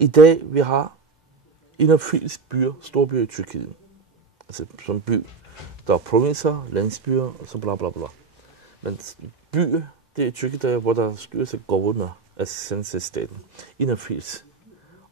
I dag, vi har 81 byer, store byer i Tyrkiet. Altså som by. Der er provinser, landsbyer, og så bla bla bla. Men byer, det er i Tyrkiet, der, hvor der styres af governor af staten. 81.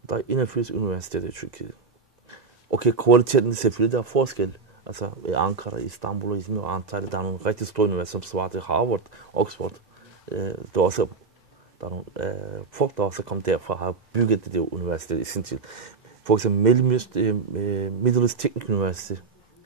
Og der er 81 universiteter i Tyrkiet. Okay, kvaliteten selvfølgelig, der er forskel. Altså i Ankara, Istanbul, Izmir og Antalya, der er nogle rigtig store universiteter, som svarer til Harvard, Oxford. Det der er også der er nogle øh, folk, der også kom derfra, har bygget det der universitet i sin tid. For eksempel Mellemøst, øh, Middle East Technical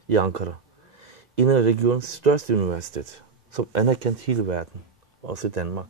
i Ankara. En af regionens største universitet, som anerkendt hele verden, også i Danmark.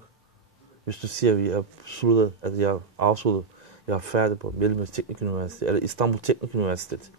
Hvis du siger, at vi er sluttet, at jeg er afsluttet, jeg er færdig på Mellemøst Teknik Universitet, eller Istanbul Teknik Universitet.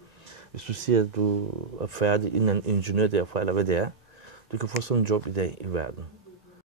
Hvis du siger, at du er færdig inden en ingeniør derfra, eller hvad det er, du kan få sådan en job i dag i verden.